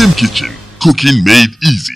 Kitchen, cooking made easy.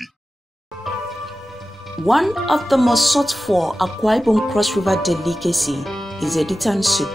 One of the most sought for Akwa Ibom Cross River delicacy is Editan soup.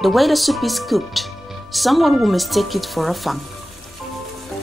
The way the soup is cooked, someone will mistake it for Afang.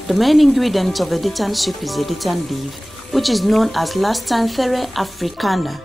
The main ingredient of Editan soup is Editan leaf, which is known as Lasianthera africana.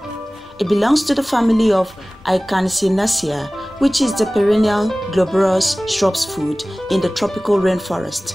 It belongs to the family of Icacinaceae, which is the perennial glabrous shrubs food in the tropical rainforest.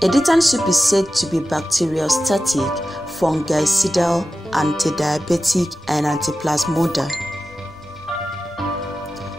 Editan soup is said to be bacteriostatic, fungicidal, anti-diabetic, and antiplasmodal.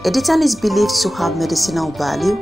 Editan is believed to have medicinal value.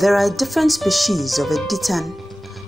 There are different species of Editan.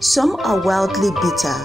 Some are wildly bitter,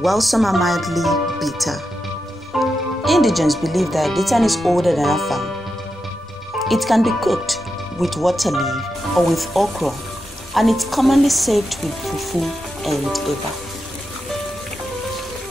while some are mildly bitter. Indigents believe that Editan is older than Afang. It can be cooked with water leaf or with okra and it's commonly served with fufu and eba.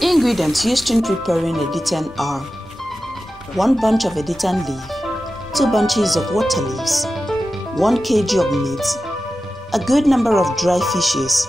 Ingredients used in preparing editan are 1 bunch of editan leaf, 2 bunches of water leaves, 1 kg of meat, a good number of dry fishes,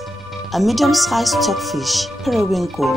a medium-sized stockfish, periwinkle,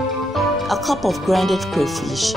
a cup of grinded crayfish,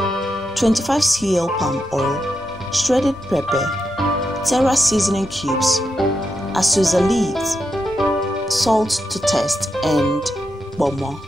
25 cl palm oil, shredded pepper, terra seasoning cubes, azusa leaves, salt to taste, and bomo.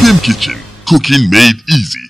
Beam Kitchen, cooking made easy.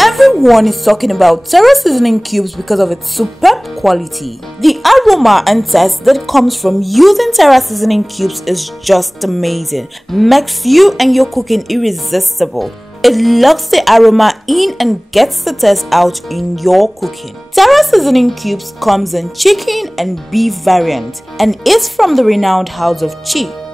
Everyone is talking about Terra seasoning cubes because of its superb quality. The aroma and taste that comes from using Terra seasoning cubes is just amazing. Makes you and your cooking irresistible. It locks the aroma in and gets the taste out in your cooking. Terra seasoning cubes comes in chicken and beef variant and is from the renowned house of Chi.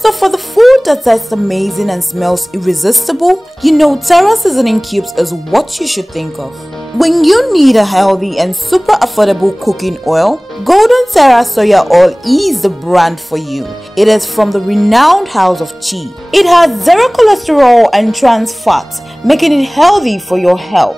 So for the food that tastes amazing and smells irresistible, you know Terra seasoning cubes is what you should think of. When you need a healthy and super affordable cooking oil, Golden Terra Soya Oil is the brand for you. It is from the renowned house of Chi. It has zero cholesterol and trans fats, making it healthy for your health.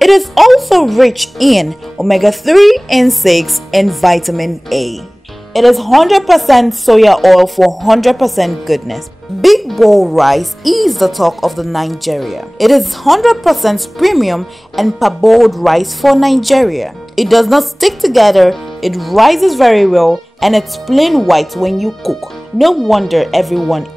It is also rich in omega 3 and 6 and vitamin A. It is 100% soya oil for 100% goodness. Big Bull rice is the talk of the Nigeria. It is 100% premium and parboiled rice for Nigeria. It does not stick together, it rises very well, and it's plain white when you cook. No wonder everyone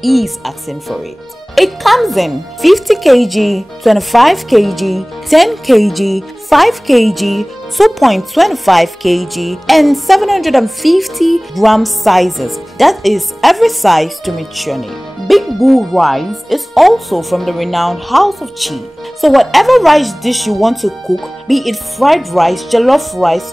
is asking for it. It comes in 50 kg, 25 kg, 10 kg, 5 kg, 2.25 kg, and 750 gram sizes. That is every size to meet your need. Big Bull rice is also from the renowned House of Chi. So whatever rice dish you want to cook, be it fried rice, jollof rice,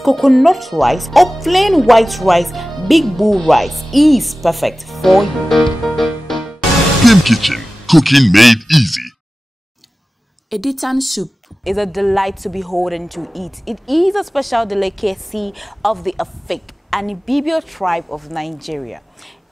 coconut rice, or plain white rice, Big Bull rice is perfect for you. Beam Kitchen, cooking made easy. Editan soup is a delight to behold and to eat. It is a special delicacy of the Efik and Ibibio tribe of Nigeria.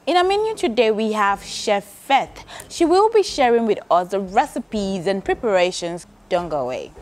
In our menu today, we have Chef Faith. She will be sharing with us the recipes and preparations. Don't go away.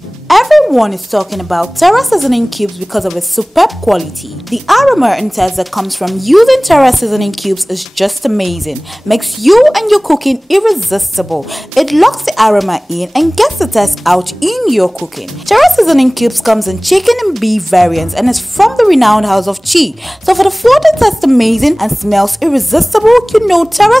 Everyone is talking about Terra seasoning cubes because of its superb quality. The aroma and taste that comes from using Terra seasoning cubes is just amazing. Makes you and your cooking irresistible. It locks the aroma in and gets the taste out in your cooking. Terra seasoning cubes comes in chicken and beef variants and is from the renowned house of Chi. So for the food that tastes amazing and smells irresistible, you know Terra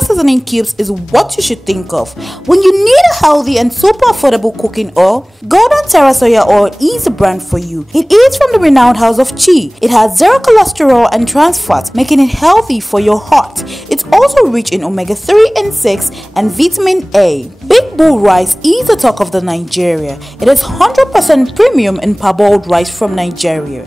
seasoning cubes is what you should think of. When you need a healthy and super affordable cooking oil, go Golden Terra soya oil is a brand for you. It is from the renowned house of Chi. It has zero cholesterol and trans fats, making it healthy for your heart. It's also rich in omega 3 and 6 and vitamin A. Big Bull rice the talk of the Nigeria. It is 100% premium in parboiled rice from Nigeria.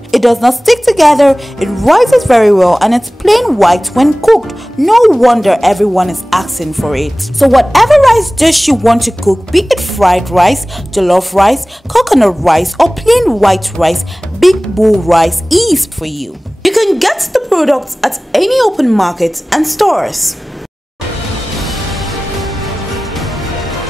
It does not stick together, it rises very well, and it's plain white when cooked. No wonder everyone is asking for it. So whatever rice dish you want to cook, be it fried rice, jollof rice, coconut rice, or plain white rice, Big Bull rice is for you. You can get the products at any open market and stores.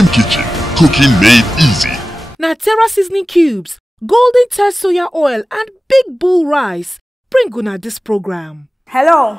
Beam Kitchen, cooking made easy. Natera seasoning cubes, golden test soya oil, and big bull rice bring una this program. Hello,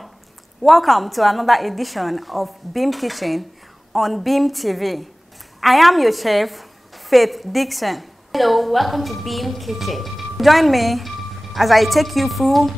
welcome to another edition of Beam Kitchen on Beam TV. I am your chef, Faith Dixon. Hello, welcome to Beam Kitchen. Join me as I take you through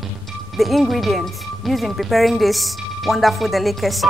the ingredients used in preparing this wonderful delicacy.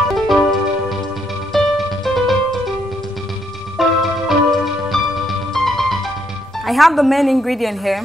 I have the main ingredient here,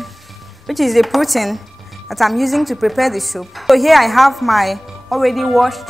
which is the protein that I'm using to prepare the soup. So here I have my already washed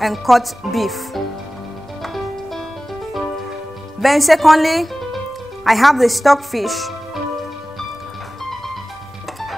and cut beef. Then secondly, I have the stockfish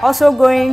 also going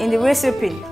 in the recipe.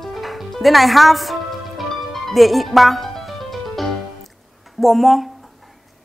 Then I have the ikpa, bomo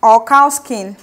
or cow skin.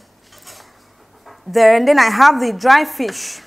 There, and then I have the dry fish.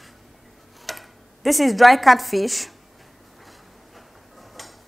This is dry catfish.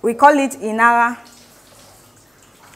We call it inara.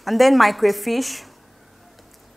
And then my crayfish,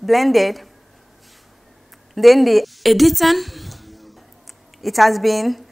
blended. Then the Editan, it has been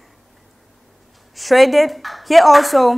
shredded. Here also,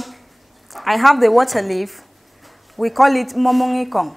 I have the water leaf. We call it momongikong,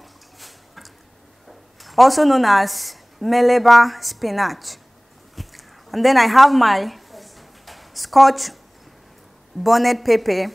also known as Malabar spinach. And then I have my scotch bonnet pepper.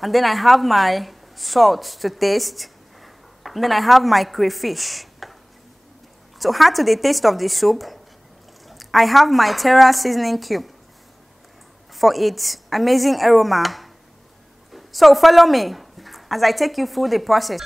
And then I have my salt to taste. And then I have my crayfish. To add to the taste of the soup, I have my Terra seasoning cube for its amazing aroma. So follow me as I take you through the process.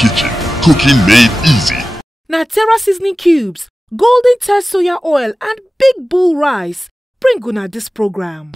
Kitchen, cooking made easy. Natera seasoning cubes, golden test soya oil, and big bull rice bring una this program.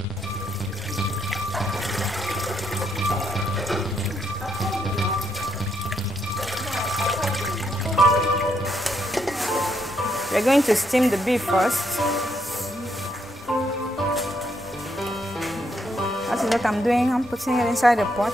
We're going to steam the beef first. That is what I'm doing. I'm putting it inside the pot.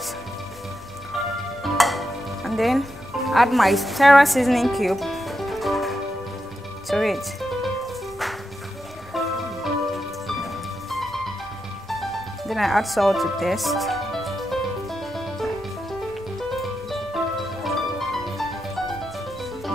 And then add my Terra seasoning cube to it. Then I add salt to taste.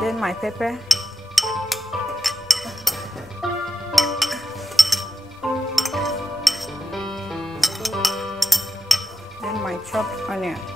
Then my pepper. Then my chopped onion.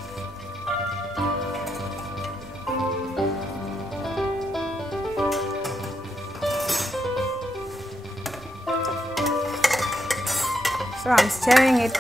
So I'm stirring it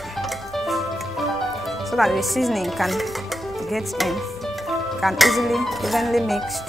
so that the seasoning can get in, can easily, evenly mixed.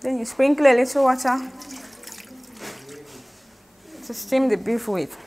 Then you sprinkle a little water to steam the beef with.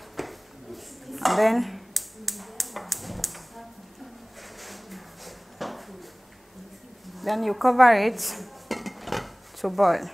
And then then you cover it to boil.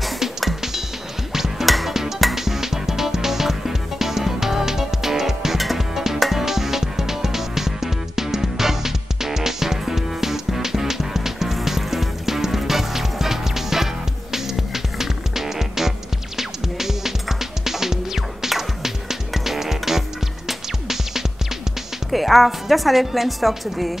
I've just added plain stock to the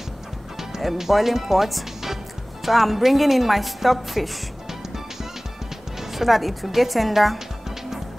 um, boiling pot. So I'm bringing in my stock fish so that it will get tender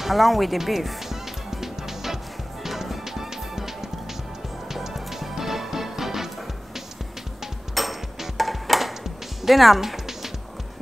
along with the beef. Then I'm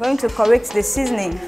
going to correct the seasoning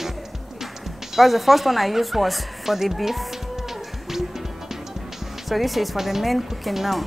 because the first one I used was for the beef. So this is for the main cooking now.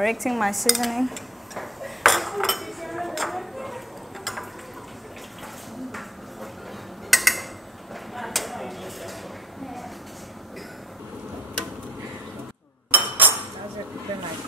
Correcting my seasoning.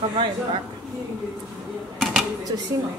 Cover it back to simmer.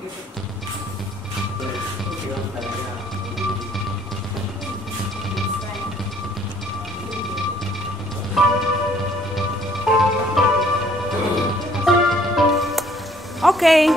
Okay.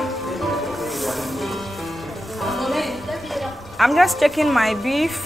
I'm just checking my beef.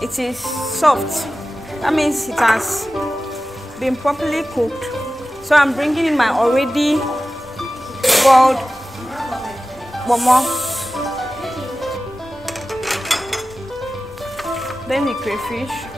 It is soft. That means it has been properly cooked. So I'm bringing in my already boiled momo. Then the crayfish.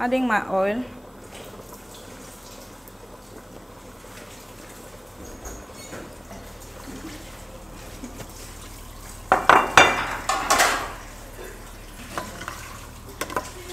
Adding my oil.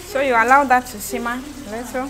So you allow that to simmer a little.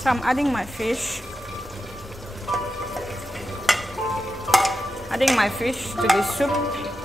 So I'm adding my fish. Adding my fish to the soup.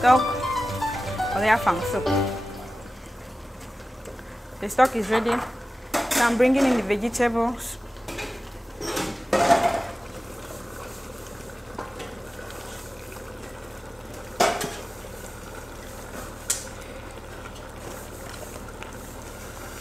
Stock for the afang soup. The stock is ready. So I'm bringing in the vegetables.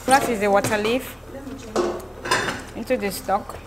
That is the water leaf into the stock.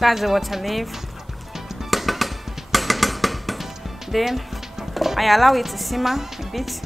That's the water leaf. Then I allow it to simmer a bit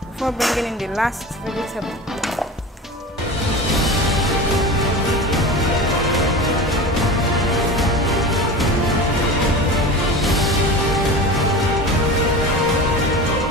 before bringing in the last vegetable.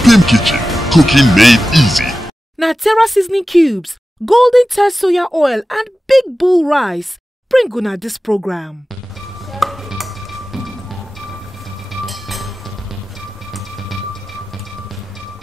Beam Kitchen, cooking made easy. Natera seasoning cubes, golden test soya oil, and big bull rice bring una this program.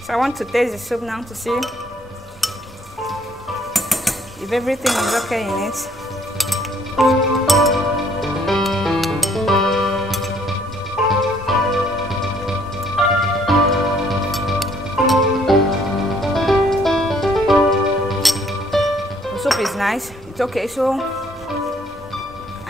So I want to taste the soup now to see if everything is okay in it. The soup is nice, it's okay. So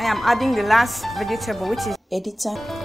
I am adding the last vegetable, which is Editan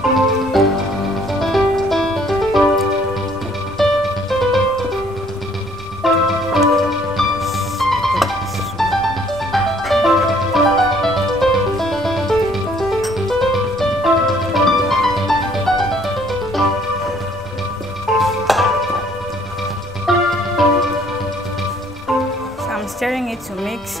stirring it to mix.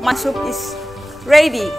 My soup is ready.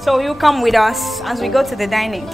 So you come with us as we go to the dining.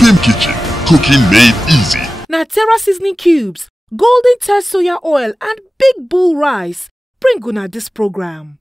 Beam Kitchen, cooking made easy. Natera seasoning cubes, golden test soya oil, and big bull rice. Bring una this program.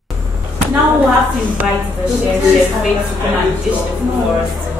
Now we'll have to invite the chef, Chef to come and dish the food for us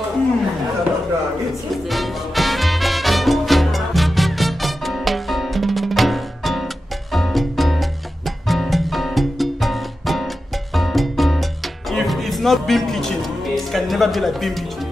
Mm. If it's not Beam Kitchen, it can never be like Beam Kitchen.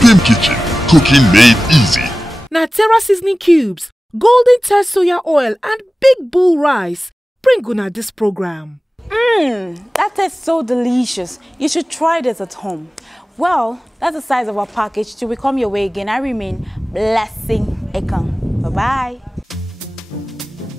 Beam Kitchen, cooking made easy. Natera seasoning cubes, golden test soya oil, and big bull rice. Bring una this program. Mmm, that tastes so delicious. You should try this at home. Well, that's the size of our package. Till we come your way again, I remain blessing Ekang. Bye-bye.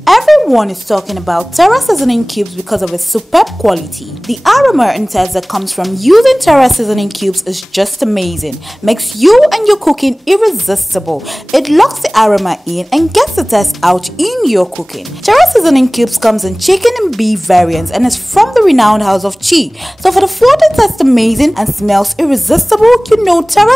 Everyone is talking about Terra seasoning cubes because of its superb quality. The aroma and taste that comes from using Terra seasoning cubes is just amazing. Makes you and your cooking irresistible. It locks the aroma in and gets the taste out in your cooking. Terra seasoning cubes comes in chicken and beef variants and is from the renowned house of Chi. So for the food that tastes amazing and smells irresistible, you know Terra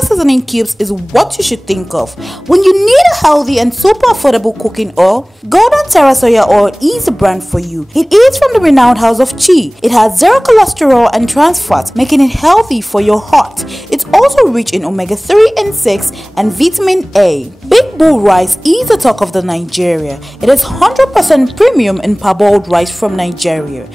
seasoning cubes is what you should think of. When you need a healthy and super affordable cooking oil, Golden Terra Soya Oil is the brand for you. It is from the renowned house of Chi. It has zero cholesterol and trans fats, making it healthy for your heart. It's also rich in omega 3 and 6 and vitamin A. Big Bull rice is the talk of the Nigeria. It is 100% premium and parboiled rice from Nigeria.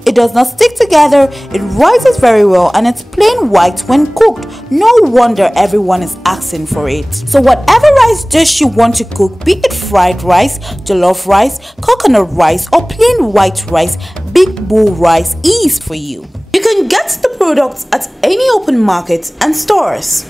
It does not stick together, it rises very well, and it's plain white when cooked. No wonder everyone is asking for it. So, whatever rice dish you want to cook, be it fried rice, jollof rice, coconut rice, or plain white rice, Big Bull rice is for you. You can get the products at any open market and stores.